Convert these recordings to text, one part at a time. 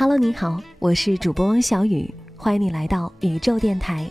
Hello，你好，我是主播汪小雨，欢迎你来到宇宙电台。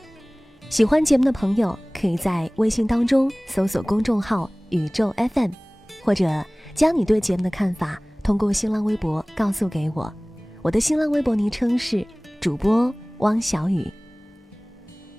喜欢节目的朋友，可以在微信当中搜索公众号“宇宙 FM”，或者将你对节目的看法通过新浪微博告诉给我。我的新浪微博昵称是主播汪小雨。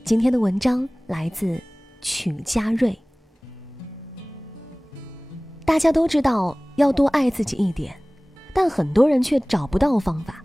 今天的文章来自曲家瑞。大家都知道要多爱自己一点，但很多人却找不到方法。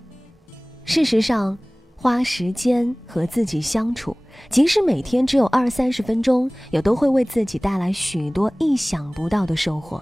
事实上，花时间和自己相处，即使每天只有二三十分钟，也都会为自己带来许多意想不到的收获。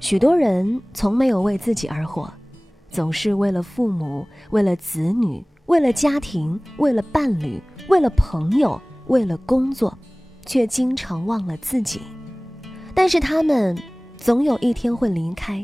许多人从没有为自己而活，总是为了父母、为了子女、为了家庭、为了伴侣、为了朋友、为了工作，却经常忘了自己。但是他们总有一天会离开，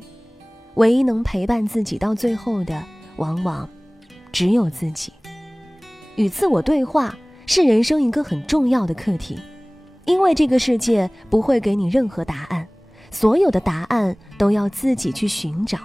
唯一能陪伴自己到最后的，往往。只有自己，与自我对话是人生一个很重要的课题，因为这个世界不会给你任何答案，所有的答案都要自己去寻找。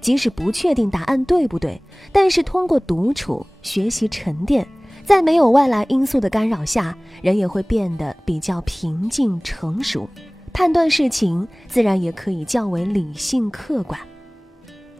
即使不确定答案对不对，但是通过独处、学习、沉淀，在没有外来因素的干扰下，人也会变得比较平静、成熟，判断事情自然也可以较为理性、客观。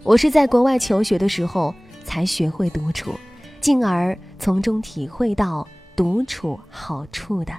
我是在国外求学的时候。才学会独处，进而从中体会到独处好处的。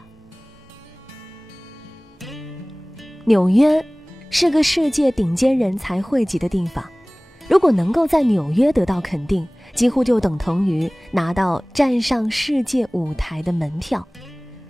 纽约是个世界顶尖人才汇集的地方，如果能够在纽约得到肯定，几乎就等同于拿到站上世界舞台的门票。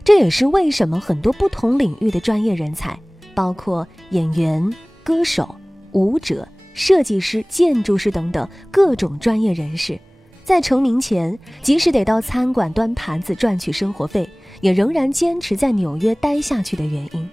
这也是为什么很多不同领域的专业人才，包括演员、歌手、舞者。设计师、建筑师等等各种专业人士，在成名前，即使得到餐馆端盘子赚取生活费，也仍然坚持在纽约待下去的原因。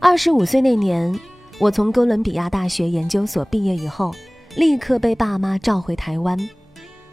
二十五岁那年，我从哥伦比亚大学研究所毕业以后，立刻被爸妈召回台湾。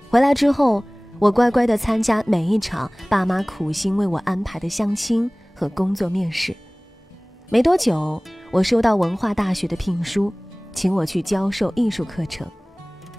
回来之后，我乖乖地参加每一场爸妈苦心为我安排的相亲和工作面试。没多久，我收到文化大学的聘书。请我去教授艺术课程，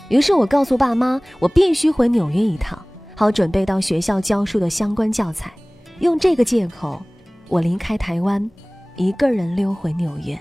于是我告诉爸妈，我必须回纽约一趟，好准备到学校教书的相关教材。用这个借口，我离开台湾，一个人溜回纽约。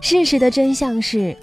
事实的真相是，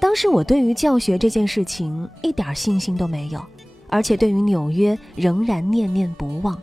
当时我对于教学这件事情一点信心都没有，而且对于纽约仍然念念不忘。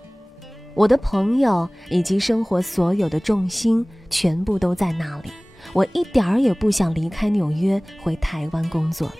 我的朋友以及生活所有的重心全部都在那里。我一点儿也不想离开纽约回台湾工作。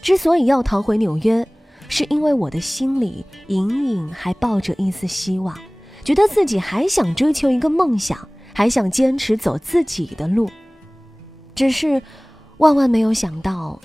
之所以要逃回纽约，是因为我的心里隐隐还抱着一丝希望，觉得自己还想追求一个梦想，还想坚持走自己的路。只是，万万没有想到，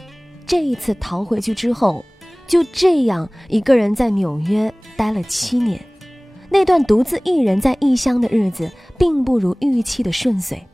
这一次逃回去之后，就这样一个人在纽约待了七年。那段独自一人在异乡的日子，并不如预期的顺遂。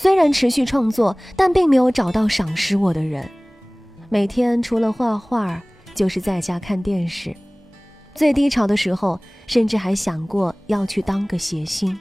虽然持续创作，但并没有找到赏识我的人。每天除了画画，就是在家看电视。最低潮的时候，甚至还想过要去当个谐星。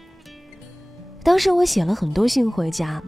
当时我写了很多信回家，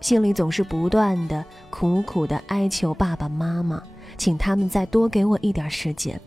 心里总是不断的苦苦的哀求爸爸妈妈，请他们再多给我一点时间。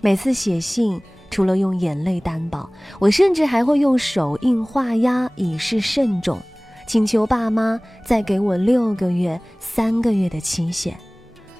每次写信，除了用眼泪担保，我甚至还会用手印画押，以示慎重。请求爸妈再给我六个月、三个月的期限，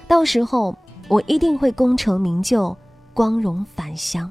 到时候我一定会功成名就、光荣返乡。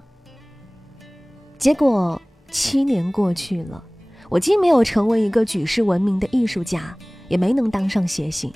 结果七年过去了，我既没有成为一个举世闻名的艺术家，也没能当上谐星，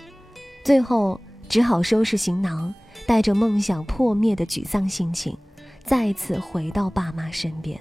最后只好收拾行囊，带着梦想破灭的沮丧心情，再次回到爸妈身边。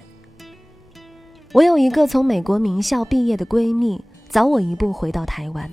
我有一个从美国名校毕业的闺蜜。早我一步回到台湾，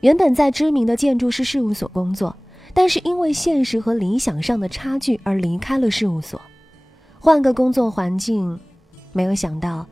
原本在知名的建筑师事务所工作，但是因为现实和理想上的差距而离开了事务所，换个工作环境，没有想到，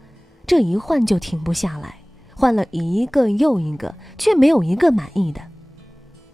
这一换就停不下来，换了一个又一个，却没有一个满意的。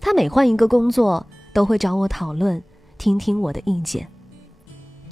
他每换一个工作，都会找我讨论，听听我的意见，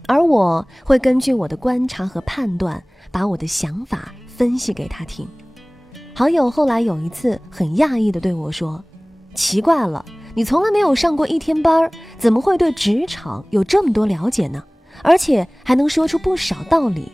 而我会根据我的观察和判断，把我的想法分析给他听。好友后来有一次很讶异地对我说：“奇怪了。”你从来没有上过一天班怎么会对职场有这么多了解呢？而且还能说出不少道理。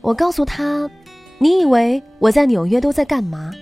我告诉他：“你以为我在纽约都在干嘛？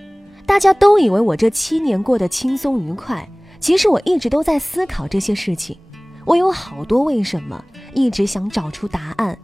大家都以为我这七年过得轻松愉快，其实我一直都在思考这些事情。我有好多为什么，一直想找出答案。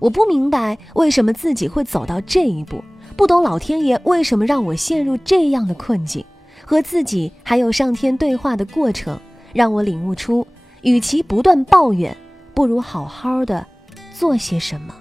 我不明白为什么自己会走到这一步，不懂老天爷为什么让我陷入这样的困境。”和自己还有上天对话的过程，让我领悟出，与其不断抱怨，不如好好的做些什么。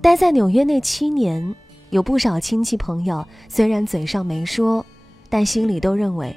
待在纽约那七年，有不少亲戚朋友，虽然嘴上没说，但心里都认为，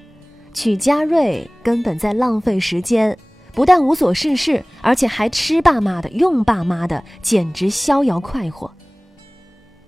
曲嘉瑞根本在浪费时间，不但无所事事，而且还吃爸妈的、用爸妈的，简直逍遥快活。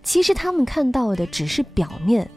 其实他们看到的只是表面。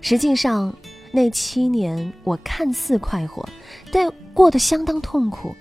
实际上，那七年我看似快活，但过得相当痛苦。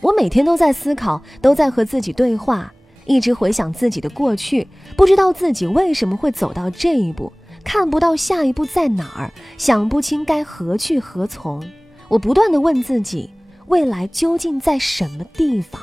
我每天都在思考，都在和自己对话，一直回想自己的过去，不知道自己为什么会走到这一步，看不到下一步在哪儿，想不清该何去何从。我不断的问自己，未来究竟在什么地方？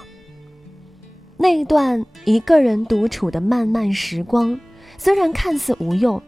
那一段一个人独处的漫漫时光，虽然看似无用。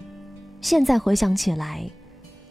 现在回想起来，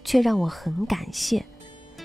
却让我很感谢。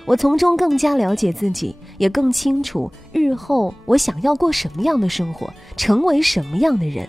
我从中更加了解自己，也更清楚日后我想要过什么样的生活，成为什么样的人。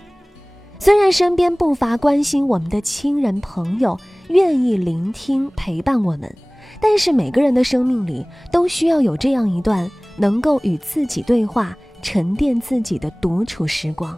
虽然身边不乏关心我们的亲人朋友，愿意聆听陪伴我们，但是每个人的生命里都需要有这样一段能够与自己对话、沉淀自己的独处时光。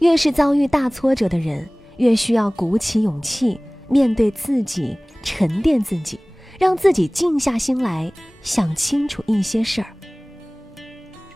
越是遭遇大挫折的人，越需要鼓起勇气。面对自己，沉淀自己，让自己静下心来想清楚一些事儿。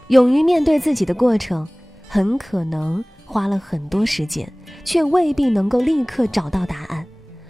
勇于面对自己的过程，很可能花了很多时间，却未必能够立刻找到答案，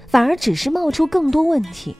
反而只是冒出更多问题。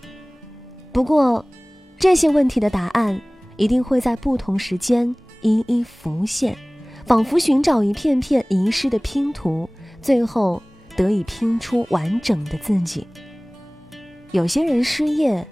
不过，这些问题的答案一定会在不同时间一一浮现，仿佛寻找一片片遗失的拼图，最后。得以拼出完整的自己。有些人失业、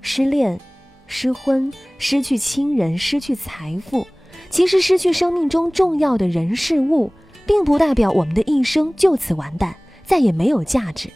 失恋、失婚、失去亲人、失去财富，其实失去生命中重要的人事物，并不代表我们的一生就此完蛋，再也没有价值。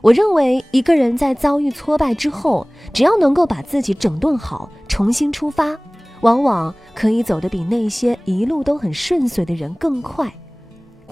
我认为，一个人在遭遇挫败之后，只要能够把自己整顿好，重新出发，往往可以走得比那些一路都很顺遂的人更快。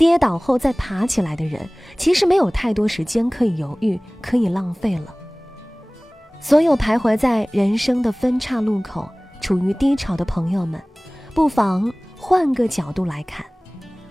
跌倒后再爬起来的人，其实没有太多时间可以犹豫，可以浪费了。所有徘徊在人生的分岔路口、处于低潮的朋友们，不妨换个角度来看，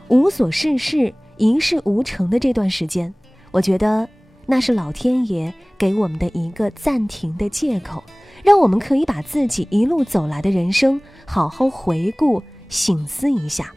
无所事事、一事无成的这段时间，我觉得那是老天爷给我们的一个暂停的借口，让我们可以把自己一路走来的人生好好回顾、醒思一下。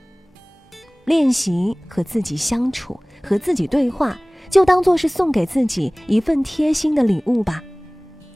练习和自己相处，和自己对话，就当做是送给自己一份贴心的礼物吧。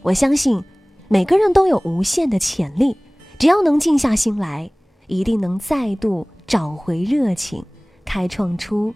我相信，每个人都有无限的潜力，只要能静下心来，一定能再度找回热情，开创出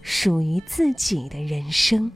属于自己的人生。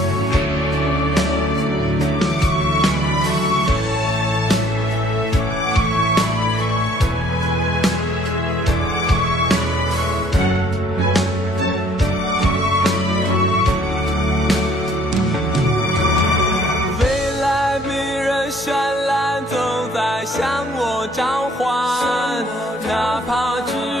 我召唤哪怕只